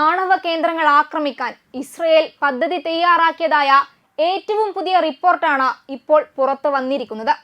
ആണവ കേന്ദ്രങ്ങൾ ആക്രമിക്കാൻ ഇസ്രയേൽ പദ്ധതി തയ്യാറാക്കിയതായ ഏറ്റവും പുതിയ റിപ്പോർട്ടാണ് ഇപ്പോൾ പുറത്തു വന്നിരിക്കുന്നത്.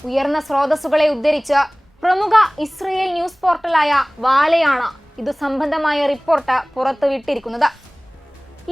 ഉയർന്ന സ്രോതസ്സുകളെ ഉദ്ധരിച്ച് പ്രമുഖ ഇസ്രയേൽ ന്യൂസ് പോർട്ടലായ വാലയാണ് ഇതു സംബന്ധമായ റിപ്പോർട്ട് പുറത്തുവിട്ടിരിക്കുന്നത്.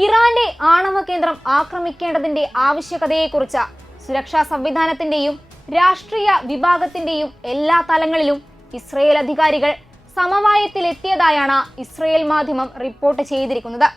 ഇറാന്റെ ആണവ കേന്ദ്രം ആക്രമിക്കേണ്ടതിന്റെ ആവശ്യകതയെക്കുറിച്ച് സുരക്ഷാ സംവിധാനത്തിന്റെയും രാഷ്ട്രീയ വിഭാഗത്തിന്റെയും എല്ലാ തലങ്ങളിലും ഇസ്രയേൽ അധികാരികൾ സമവായത്തിലെത്തിയതായാണ് ഇസ്രയേൽ മാധ്യമം റിപ്പോർട്ട് ചെയ്തിരിക്കുന്നത്.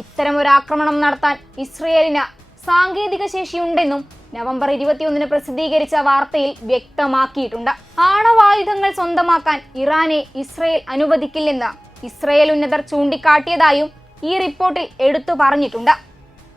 ഇത്തരമൊരു ആക്രമണം നടത്താൻ ഇസ്രയേലിന് സാങ്കേതിക ശേഷിയുണ്ടെന്നും നവംബർ ഇരുപത്തിയൊന്നിന് പ്രസിദ്ധീകരിച്ച വാർത്തയിൽ വ്യക്തമാക്കിയിട്ടുണ്ട്. ആണവായുധങ്ങൾ സ്വന്തമാക്കാൻ ഇറാനെ ഇസ്രയേൽ അനുവദിക്കില്ലെന്ന് ഇസ്രയേൽ ഉന്നതർ ചൂണ്ടിക്കാട്ടിയതായും ഈ റിപ്പോർട്ടിൽ എടുത്തു പറഞ്ഞിട്ടുണ്ട്.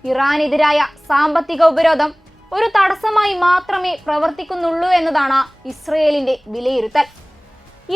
ഇറാനെതിരായ സാമ്പത്തിക ഉപരോധം ഒരു തടസ്സമായി മാത്രമേ പ്രവർത്തിക്കുന്നുള്ളൂ എന്നതാണ് ഇസ്രയേലിന്റെ വിലയിരുത്തൽ.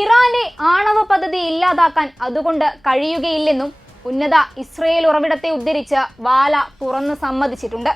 ഇറാന്റെ ആണവ പദ്ധതി ഇല്ലാതാക്കാൻ അതുകൊണ്ട് കഴിയുകയില്ലെന്നും ഉന്നത ഇസ്രയേൽ ഉറവിടത്തെ ഉദ്ധരിച്ച് വാല തുറന്ന് സമ്മതിച്ചിട്ടുണ്ട്.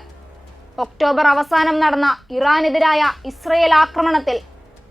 ഒക്ടോബർ അവസാനം നടന്ന ഇറാനെതിരായ ഇസ്രയേൽ ആക്രമണത്തിൽ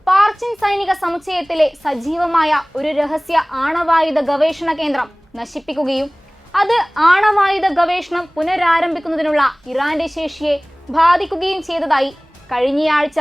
പാർച്ചിൻ സൈനിക സമുച്ചയത്തിലെ സജീവമായ ഒരു രഹസ്യ ആണവായുധ ഗവേഷണ കേന്ദ്രം നശിപ്പിക്കുകയും അത് ആണവായുധ ഗവേഷണം പുനരാരംഭിക്കുന്നതിനുള്ള ഇറാന്റെ ശേഷിയെ ബാധിക്കുകയും ചെയ്തതായി കഴിഞ്ഞയാഴ്ച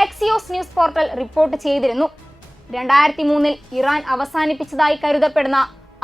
ആക്സിയോസ് ന്യൂസ് പോർട്ടൽ റിപ്പോർട്ട് ചെയ്തിരുന്നു. രണ്ടായിരത്തി മൂന്നിൽ ഇറാൻ അവസാനിപ്പിച്ചതായി കരുതപ്പെടുന്ന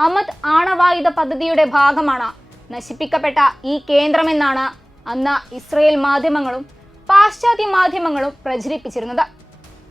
അമത് ആണവായുധ പദ്ധതിയുടെ ഭാഗമാണ് നശിപ്പിക്കപ്പെട്ട ഈ കേന്ദ്രമെന്നാണ് അന്ന് ഇസ്രയേൽ മാധ്യമങ്ങളും പാശ്ചാത്യ മാധ്യമങ്ങളും പ്രചരിപ്പിച്ചിരുന്നത്.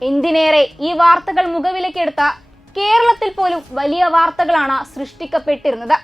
എന്തിനേറെ ഈ വാർത്തകൾ മുഖവിലക്കെടുത്ത കേരളത്തിൽ പോലും വലിയ വാർത്തകളാണ് സൃഷ്ടിക്കപ്പെട്ടിരുന്നത്.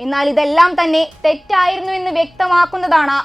എന്നാൽ ഇതെല്ലാം തന്നെ തെറ്റായിരുന്നു എന്ന് വ്യക്തമാക്കുന്നതാണ്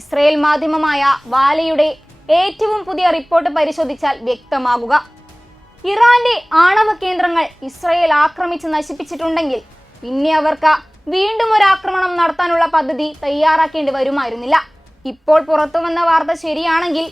ഇസ്രയേൽ മാധ്യമമായ വാലയുടെ ഏറ്റവും പുതിയ റിപ്പോർട്ട് പരിശോധിച്ചാൽ വ്യക്തമാകുക. ഇറാന്റെ ആണവ കേന്ദ്രങ്ങൾ ഇസ്രയേൽ ആക്രമിച്ച് നശിപ്പിച്ചിട്ടുണ്ടെങ്കിൽ പിന്നെ അവർക്ക് വീണ്ടും ഒരു ആക്രമണം നടത്താനുള്ള പദ്ധതി തയ്യാറാക്കേണ്ടി വരുമായിരുന്നില്ല. ഇപ്പോൾ പുറത്തു വന്ന വാർത്ത ശരിയാണെങ്കിൽ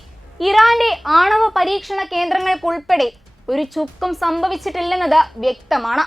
ഇറാന്റെ ആണവ പരീക്ഷണ കേന്ദ്രങ്ങൾക്കുൾപ്പെടെ ഒരു ചുക്കും സംഭവിച്ചിട്ടില്ലെന്നത് വ്യക്തമാണ്.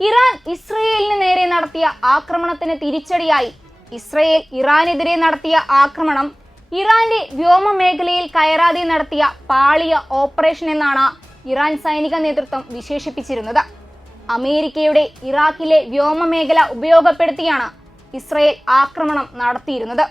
ഇറാൻ ഇസ്രയേലിന് നേരെ നടത്തിയ ആക്രമണത്തിന് തിരിച്ചടിയായി ഇസ്രയേൽ ഇറാനെതിരെ നടത്തിയ ആക്രമണം ഇറാന്റെ വ്യോമ മേഖലയിൽ കയറാതെ നടത്തിയ പാളിയ ഓപ്പറേഷൻ എന്നാണ് ഇറാൻ സൈനിക നേതൃത്വം വിശേഷിപ്പിച്ചിരുന്നത്. അമേരിക്കയുടെ ഇറാഖിലെ വ്യോമ മേഖല ഉപയോഗപ്പെടുത്തിയാണ് ഇസ്രയേൽ ആക്രമണം നടത്തിയിരുന്നത്.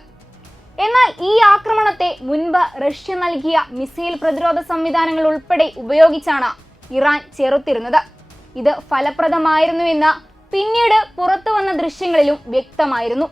എന്നാൽ ഈ ആക്രമണത്തെ മുൻപ് റഷ്യ നൽകിയ മിസൈൽ പ്രതിരോധ സംവിധാനങ്ങൾ ഉൾപ്പെടെ ഉപയോഗിച്ചാണ് ഇറാൻ ചെറുത്തിരുന്നത്. ഇത് ഫലപ്രദമായിരുന്നുവെന്ന് പിന്നീട് പുറത്തു വന്ന ദൃശ്യങ്ങളിലും വ്യക്തമായിരുന്നു.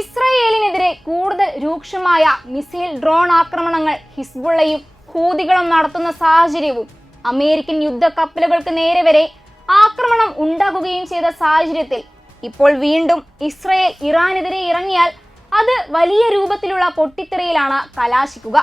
ഇസ്രയേലിനെതിരെ കൂടുതൽ രൂക്ഷമായ മിസൈൽ ഡ്രോൺ ആക്രമണങ്ങൾ ഹിസ്ബുള്ളയും ഹൂതികളും നടത്തുന്ന സാഹചര്യവും അമേരിക്കൻ യുദ്ധ കപ്പലുകൾക്ക് നേരെ വരെ ആക്രമണം ഉണ്ടാകുകയും ചെയ്ത സാഹചര്യത്തിൽ ഇപ്പോൾ വീണ്ടും ഇസ്രയേൽ ഇറാനെതിരെ ഇറങ്ങിയാൽ അത് വലിയ രൂപത്തിലുള്ള പൊട്ടിത്തെറിയിലാണ് കലാശിക്കുക.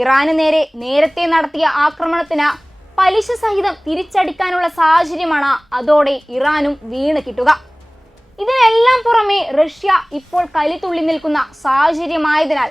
ഇറാന് നേരെ നേരത്തെ നടത്തിയ ആക്രമണത്തിന് പലിശ സഹിതം തിരിച്ചടിക്കാനുള്ള സാഹചര്യമാണ് അതോടെ ഇറാനും വീണ് കിട്ടുക. ഇതിനെല്ലാം പുറമെ റഷ്യ ഇപ്പോൾ കലിതുള്ളി നിൽക്കുന്ന സാഹചര്യമായതിനാൽ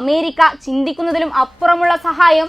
അമേരിക്ക ചിന്തിക്കുന്നതിലും അപ്പുറമുള്ള സഹായം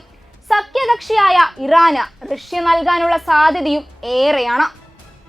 സഖ്യകക്ഷിയായ ഇറാന് റഷ്യ നൽകാനുള്ള സാധ്യതയും ഏറെയാണ്.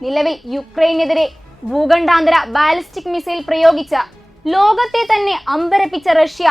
നിലവിൽ യുക്രൈനെതിരെ ഭൂഖണ്ഡാന്തര ബാലിസ്റ്റിക് മിസൈൽ പ്രയോഗിച്ച ലോകത്തെ തന്നെ അമ്പരപ്പിച്ച റഷ്യ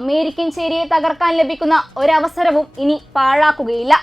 അമേരിക്കൻ ചേരിയെ തകർക്കാൻ ലഭിക്കുന്ന ഒരവസരവും ഇനി പാഴാക്കുകയില്ല.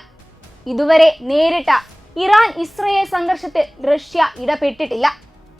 ഇതുവരെ നേരിട്ട ഇറാൻ ഇസ്രയേൽ സംഘർഷത്തിൽ റഷ്യ ഇടപെട്ടിട്ടില്ല.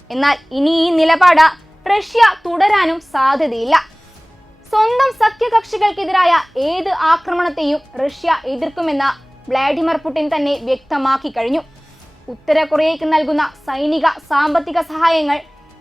എന്നാൽ ഇനി ഈ നിലപാട് റഷ്യ തുടരാനും സാധ്യതയില്ല. സ്വന്തം സഖ്യകക്ഷികൾക്കെതിരായ ഏത് ആക്രമണത്തെയും റഷ്യ എതിർക്കുമെന്ന് വ്ളാഡിമിർ പുടിൻ തന്നെ വ്യക്തമാക്കി കഴിഞ്ഞു. ഉത്തര കൊറിയയ്ക്ക് നൽകുന്ന സൈനിക സാമ്പത്തിക സഹായങ്ങൾ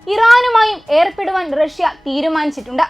ഇറാനുമായും ഏർപ്പെടുവാൻ റഷ്യ തീരുമാനിച്ചിട്ടുണ്ട്.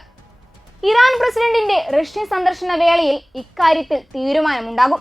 ഇറാൻ പ്രസിഡന്റിന്റെ റഷ്യൻ സന്ദർശന വേളയിൽ ഇക്കാര്യത്തിൽ തീരുമാനമുണ്ടാകും.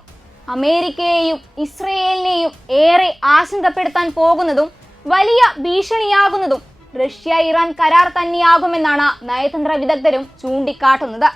അമേരിക്കയെയും ഇസ്രയേലിനെയും ഏറെ ആശങ്കപ്പെടുത്താൻ പോകുന്നതും വലിയ ഭീഷണിയാകുന്നതും റഷ്യ ഇറാൻ കരാർ തന്നെയാകുമെന്നാണ് നയതന്ത്ര വിദഗ്ധരും ചൂണ്ടിക്കാട്ടുന്നത്.